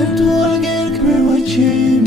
and all again, come my chair.